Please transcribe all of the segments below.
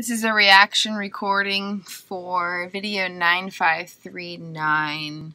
This is a reaction recording for video 9539.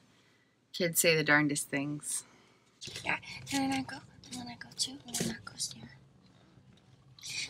Kids say the darndest things. Yeah, and then I go, and then I go two, and then that goes there.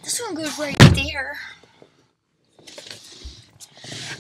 This one goes right there.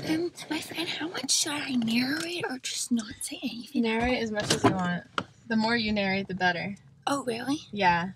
Um, my friend, how much should I narrate or just not say anything? Narrate as much as you want. The more you narrate, the better. Oh, really? Yeah.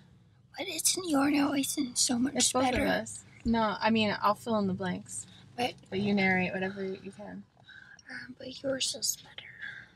But isn't your narration so much It's both better? of us. No, I mean, I'll fill in the blanks. But, But you narrate whatever you can. um, but yours is better.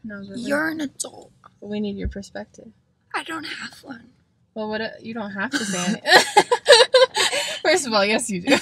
No, You're an adult. but we need your perspective. I don't have one. Well, what you don't have to say anything. First of all, yes, you do.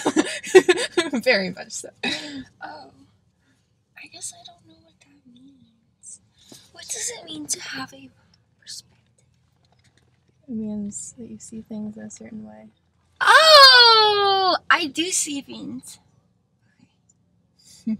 Very much so. Oh, I guess I don't know what that means. What does it mean to have a perspective? It means that you see things in a certain way. Oh, I do see things.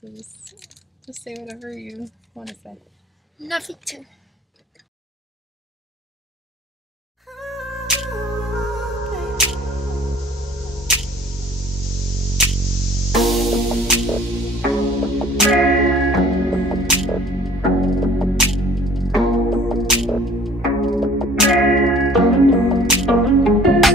So just, just say whatever you want to say. Nothing to.